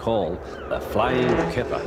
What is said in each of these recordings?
call the Flying Kipper.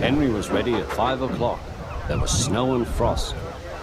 Henry was ready at five o'clock. There was snow and frost.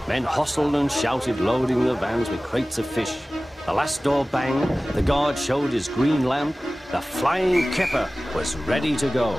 Men hustled and shouted, loading the vans with crates of fish. The last door banged, the guard showed his green lamp. The Flying Kipper was ready to go.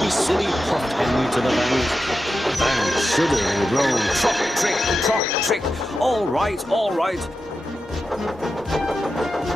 Be silly, puffed Henry to the. The van shuddered and groaned, trot, trick, trot, trick. All right, all right.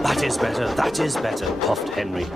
That is better, that is better, puffed Henry.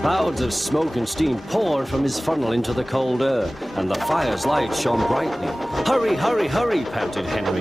Clouds of smoke and steam poured from his funnel into the cold air, and the fire's light shone brightly. Hurry, hurry, hurry, panted Henry.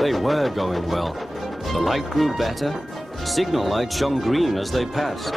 They were going well. The light grew better. Signal light shone green as they passed.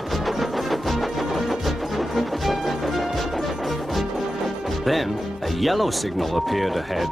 Then a yellow signal appeared ahead.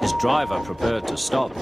His driver prepared to stop,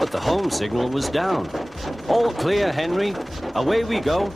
but the home signal was down. All clear, Henry. Away we go.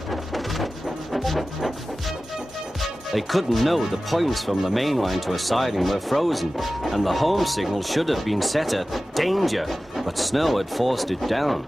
They couldn't know the points from the main line to a siding were frozen, and the home signal should have been set at danger, but snow had forced it down.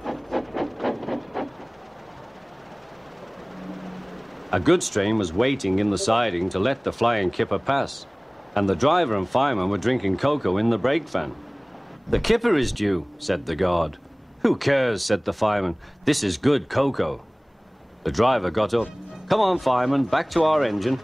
A goods train was waiting in the siding to let the flying kipper pass, and the driver and fireman were drinking cocoa in the brake van. The kipper is due, said the guard. Who cares, said the fireman. This is good cocoa. The driver got up. Come on, fireman, back to our engine.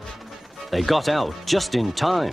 They got out just in time.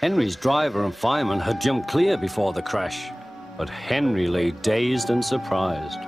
Henry's driver and fireman had jumped clear before the crash, but Henry lay dazed and surprised.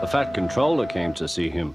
The fat controller came to see him.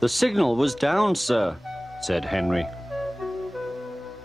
The signal was down, sir, said Henry.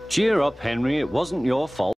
Cheer up, Henry, it wasn't your fault.